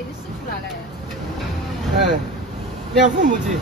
已经试出来了。哎，两副母鸡，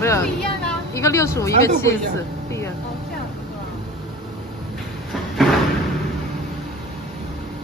没有不一样啊。一个六十五，一个七十四，不一样。哦，这样子是吧？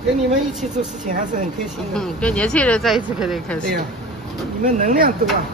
跟你们一起做事情还是很开心的。嗯，跟年轻人在一起肯定开心。对呀、你们能量多啊。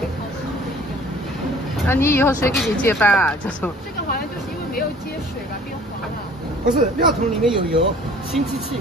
那你以后谁给你接班啊？这种这个好像就是因为没有接水吧，变黄了。不是，料桶里面有油，新机器，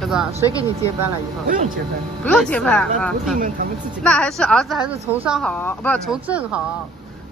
这个谁给你接班了？以后不用接班，不用接班啊那徒弟们他们自己。那还是儿子还是从商好，不是从政好。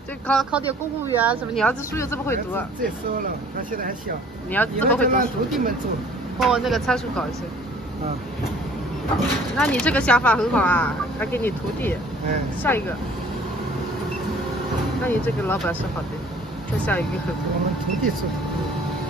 这考考点公务员啊什么？你儿子书又这么会读，再说了，他现在还小，你要以这么会读让徒，弟们做。帮我那个参数搞一下。啊，那你这个想法很好啊，还给你徒弟。嗯，下一个，那你这个老板是好的。再下一个，我们徒弟做，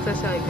再下一个。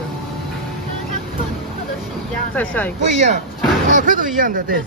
再下一个不，一样，马克都一样的，对，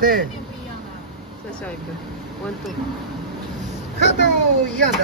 对。再下一个，温度。块都一样的。